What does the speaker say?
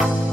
you